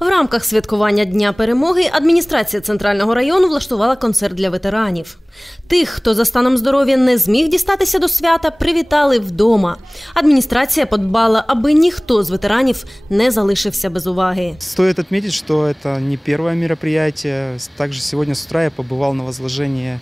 В рамках святкування Дня перемоги адміністрація центрального району влаштувала концерт для ветеранів. Тих, хто за станом здоров'я не зміг дістатися до свята, привітали вдома. Адміністрація подбала, аби ніхто з ветеранів не залишився без уваги. Стоит отметить, что это не первое мероприятие. Также сегодня с утра я побывал на возложении э,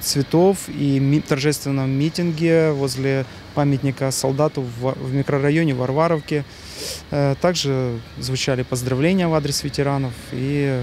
цветов и ми- торжественном митинге возле памятника солдату в, в микрорайоне Варваровки. Э, Также звучали поздравления в адрес ветеранов и э,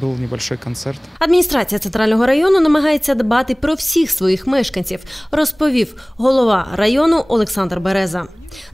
был небольшой концерт. Адміністрація центрального району намагається дбати про всіх своїх мешканців, розповів голова району Олександр Береза.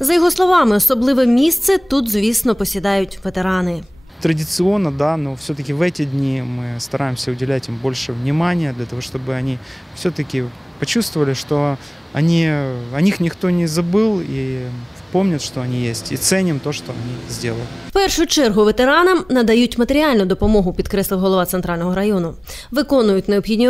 За його словами, особливе місце тут, звісно, посідають ветерани. Традиционно, да, но все-таки в эти дни мы стараемся уделять им больше внимания для того, чтобы они все-таки почувствовали, что они, о них никто не забыл и помнят, что они есть, и ценим то, что они сделали. В першу чергу ветеранам надають матеріальну допомогу, підкреслив голова центрального району. Виконують необхідні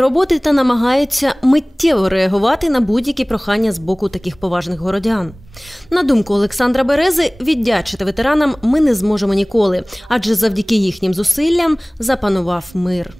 роботи та намагаються миттєво реагувати на будь-які прохання з боку таких поважних городян. На думку Олександра Берези, віддячити ветеранам ми не зможемо ніколи, адже завдяки їхнім зусиллям запанував мир.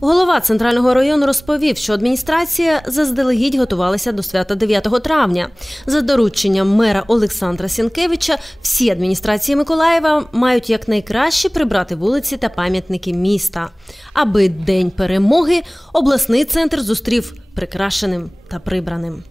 Голова центрального району розповів, що адміністрація заздалегідь готувалася до свята 9 травня. За дорученням мера Олександра Сінкевича, всі адміністрації Миколаєва мають якнайкраще прибрати вулиці та пам'ятники міста, аби день перемоги обласний центр зустрів прикрашеним та прибраним.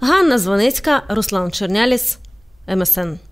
Ганна Звонецька, Руслан Черняліс, МСН.